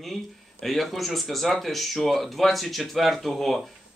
Ні, Я хочу сказати, що 24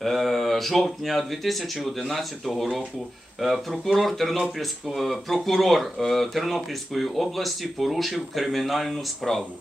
е, жовтня 2011 року е, прокурор Тернопільського прокурор е, Тернопільської області порушив кримінальну справу.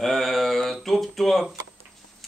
Е, Тобто, е,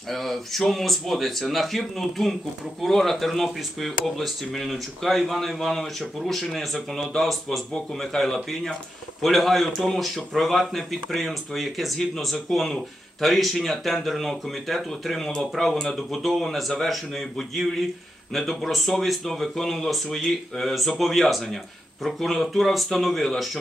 в чому зводиться? На хибну думку прокурора Тернопільської області Мельничука Івана Івановича порушене законодавство з боку Михайла Піня полягає у тому, що приватне підприємство, яке згідно закону та рішення тендерного комітету отримало право на добудову незавершеної будівлі, недобросовісно виконувало свої е, зобов'язання. Прокуратура встановила, що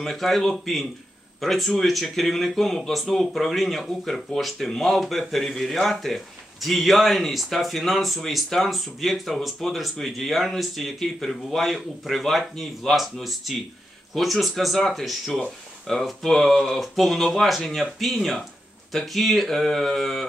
Михайло Пінь, працюючи керівником обласного управління Укрпошти, мав би перевіряти діяльність та фінансовий стан суб'єкта господарської діяльності, який перебуває у приватній власності. Хочу сказати, що е, в повноваження піня такі, е,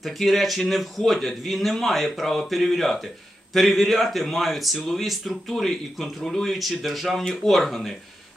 такі речі не входять. Він не має права перевіряти. Перевіряти мають силові структури і контролюючі державні органи.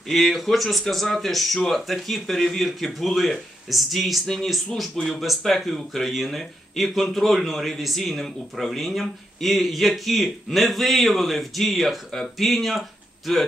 І хочу сказати, що такі перевірки були здійснені Службою безпеки України і контрольно-ревізійним управлінням, і які не виявили в діях е, піня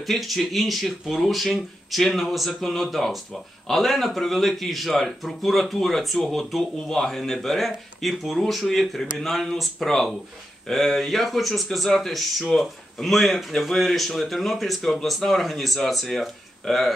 тих чи інших порушень чинного законодавства. Але на превеликий жаль, прокуратура цього до уваги не бере і порушує кримінальну справу. Е, Я хочу сказати, що ми вирішили, Тернопільська обласна організація,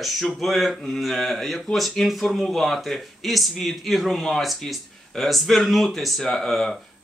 щоб е, якось інформувати і світ, і громадськість, е, звернутися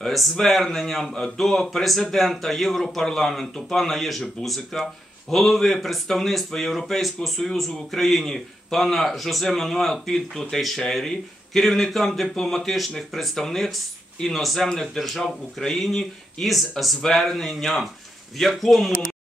е, е, зверненням е, до президента Європарламенту пана Єжи Бузика, голови представництва Європейського Союзу в Україні пана Жозе Мануел Пінту Тейшері, керівникам дипломатичних представництв іноземних держав в Україні із зверненням, в якому